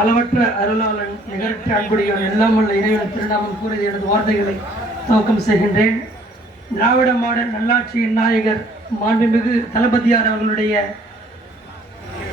அளவற்ற அருளாளன் நிகழ்ச்சி அன்புடையவன் எல்லாம் உள்ள இறைவன் திருநாமம் கூறிய எனது வார்த்தைகளை துவக்கம் செய்கின்றேன். திராவிட மாடல் நல்லாட்சியின் நாயகர் மாண்புமிகு தளபதியார் அவர்களுடைய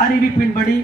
அறிவிப்பின்படி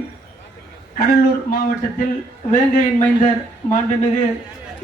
கடலூர் மாவட்டத்தில் வேங்கையின் மைந்தர் மாண்புமிகு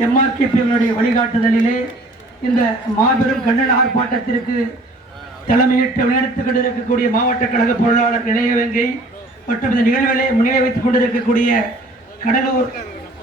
எம்ஆர்கேபியினுடைய வழிகாட்டுதலிலே இந்த மாபெரும் கண்டன ஆர்ப்பாட்டத்திற்கு தலைமையிட்டு வழிநடத்திக் கொண்டிருக்கக்கூடிய மாவட்ட கழக பொருளாளர் இணையவேங்கை மற்றும் இந்த நிகழ்வுகளை முன்னிலை வைத்துக் கொண்டிருக்கக்கூடிய கடலூர்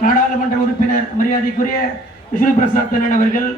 நாடாளுமன்ற உறுப்பினர் மரியாதைக்குரிய விஷ்ணு பிரசாத் அண்ணன் அவர்கள்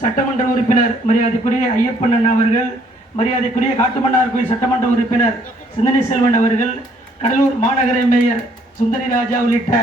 சட்டமன்ற உறுப்பினர் மரியாதைக்குரிய ஐயப்பன் அண்ணன் அவர்கள் மரியாதைக்குரிய காட்டுமன்னார் கோயில் சட்டமன்ற உறுப்பினர் சிந்தனை செல்வன் அவர்கள் கடலூர் மாநகர மேயர் சுந்தரி ராஜா உள்ளிட்ட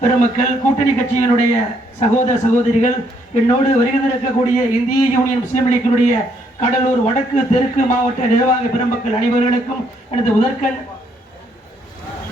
பெருமக்கள் கூட்டணி கட்சியினுடைய சகோதர சகோதரிகள் என்னோடு வருகை இருக்கக்கூடிய இந்திய யூனியன் முஸ்லீம் லீக்கினுடைய கடலூர் வடக்கு தெற்கு மாவட்ட நிர்வாக பெருமக்கள் அனைவர்களுக்கும் எனது முதற்கண்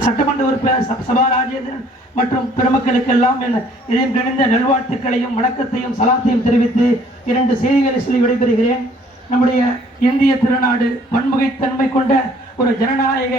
சட்டமன்ற உறுப்பினர் சபா ராஜேந்திரன் மற்றும் பெருமக்களுக்கு எல்லாம் இதயம் கிடைந்த நல்வாழ்த்துக்களையும் வணக்கத்தையும் சலாத்தையும் தெரிவித்து இரண்டு செய்திகளை சொல்லி விடைபெறுகிறேன். நம்முடைய இந்திய திருநாடு பன்முகைத்தன்மை கொண்ட ஒரு ஜனநாயக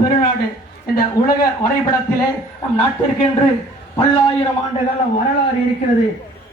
பெருநாடு. இந்த உலக வரைபடத்திலே நம் நாட்டிற்கென்று பல்லாயிரம் ஆண்டுகால வரலாறு இருக்கிறது.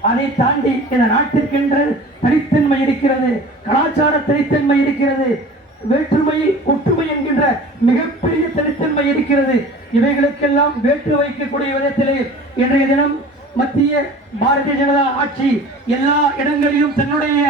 அதை தாண்டி இந்த நாட்டிற்கென்று தனித்தன்மை இருக்கிறது. கலாச்சார தனித்தன்மை இருக்கிறது. வேற்றுமை ஒற்றுமை என்கின்ற மிகப்பெரிய இருக்கிறது. இவைகளுக்கெல்லாம் வேட்டு வைக்கக்கூடிய விதத்திலே இன்றைய தினம் மத்திய பாரதிய ஜனதா ஆட்சி எல்லா இடங்களிலும் தன்னுடைய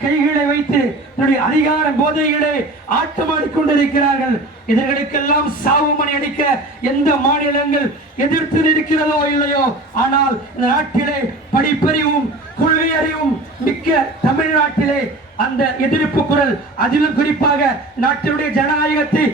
கைகளை வைத்து தன்னுடைய அதிகார போதைகளை ஆட்டமாடி கொண்டிருக்கிறார்கள் இதற்கெல்லாம் சாவு மணி அடிக்க எந்த மாநிலங்கள் எதிர்த்து நிற்கிறதோ இல்லையோ ஆனால் இந்த நாட்டிலே படிப்பறிவும் கொள்கை அறிவும் மிக்க தமிழ்நாட்டிலே அந்த எதிர்ப்பு குரல் அதிலும் குறிப்பாக நாட்டினுடைய ஜனநாயகத்தை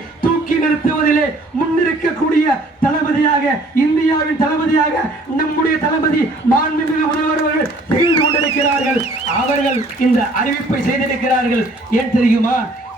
தூக்கி நிறுத்துவதிலே முன்னிருக்கக்கூடிய தளபதியாக இந்தியாவின் தளபதியாக நம்முடைய தளபதி மாண்புமிகு முதல்வர்கள் திகழ்ந்து கொண்டிருக்கிறார்கள். அவர்கள் இந்த அறிவிப்பை செய்திருக்கிறார்கள். ஏன் தெரியுமா?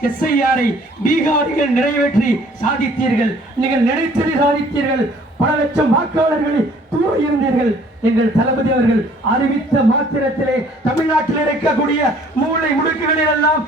எஸ்ஐஆரை பீகாரிகள் நிறைவேற்றி சாதித்தீர்கள். நீங்கள் நினைத்ததை சாதித்தீர்கள். பல லட்சம் வாக்காளர்களை தூர இருந்தீர்கள். எங்கள் தளபதி அவர்கள் அறிவித்த மாத்திரத்திலே தமிழ்நாட்டில் இருக்கக்கூடிய மூளை முடுக்குகளில் எல்லாம்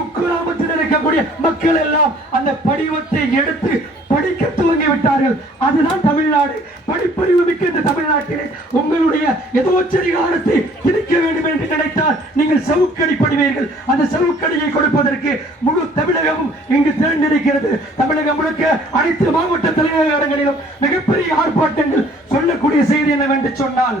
குக்கிராமத்தில் இருக்கக்கூடிய மக்கள் எல்லாம் அந்த படிவத்தை எடுத்து படிக்க துவங்கி விட்டார்கள் அதுதான் தமிழ்நாடு. படிப்பறிவு மிக்க இந்த தமிழ்நாட்டிலே உங்களுடைய எதோச்சரிகாரத்தை திணிக்க வேண்டும் என்று நினைத்தால் நீங்கள் சவுக்கடி படுவீர்கள் அந்த சவுக்கடியை கொடுப்பதற்கு முழு தமிழகமும் இங்கு திரண்டிருக்கிறது. தமிழகம் முழுக்க அனைத்து மாவட்ட தலைநகரங்களிலும் மிகப்பெரிய ஆர்ப்பாட்டங்கள் சொல்லக்கூடிய செய்தி என்னவென்று சொன்னால்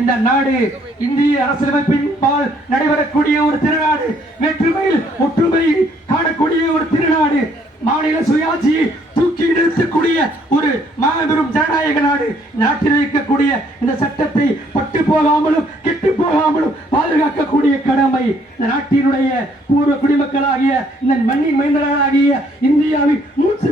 இந்த நாடு இந்திய அரசியலமைப்பின் பால் நடைபெறக்கூடிய ஒரு திருநாடு வேற்றுமையில் ஒற்றுமை காணக்கூடிய ஒரு திருநாடு மாநில சுயாட்சியை தூக்கி நிறுத்தக்கூடிய ஒரு மாபெரும் ஜனநாயக நாடு நாட்டில் இருக்கக்கூடிய இந்த சட்டத்தை பட்டு போகாமலும் கெட்டு போகாமலும் பாதுகாக்கக்கூடிய கடமை இந்த நாட்டினுடைய பூர்வ குடிமக்களாகிய இந்த மண்ணின் மைந்தர்களாகிய இந்தியாவின் மூச்சு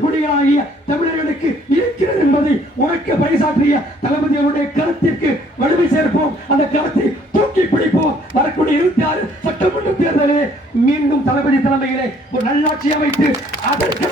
குடிகளாகிய தமிழர்களுக்கு இருக்கிறது என்பதை உனக்கு பரிசாற்றிய தளபதி அவருடைய கருத்திற்கு வலிமை சேர்ப்போம். அந்த கருத்தை தூக்கி பிடிப்போம். வரக்கூடிய இருபத்தி ஆறு சட்டமன்ற தேர்தலிலே மீண்டும் தளபதி தலைமையிலே ஒரு நல்லாட்சி அமைத்து அதற்கு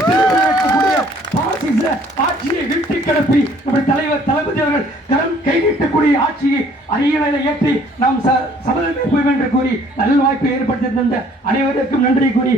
ஆட்சியை ஏற்றி நாம் ச- சபதமேற்போம் என்று கூறி நல்வாய்ப்பை ஏற்படுத்தி தந்த அனைவருக்கும் நன்றி கூறி